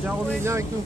Viens, Romy, viens avec nous.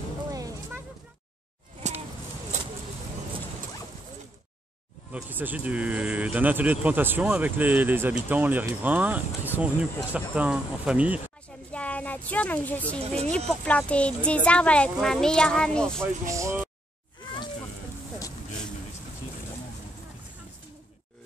Donc il s'agit du- d'un atelier de plantation avec les, les habitants, les riverains, qui sont venus pour certains en famille. Moi, J'aime bien la nature, donc je suis venue pour planter des arbres avec ma meilleure amie.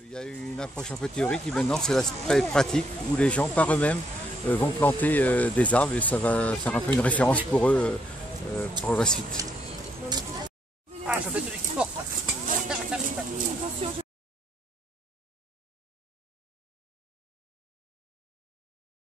Il y a eu une approche un peu théorique et maintenant c'est l'aspect pratique où les gens par eux-mêmes euh, vont planter euh, des arbres et ça va faire un peu une référence pour eux euh, pour la suite.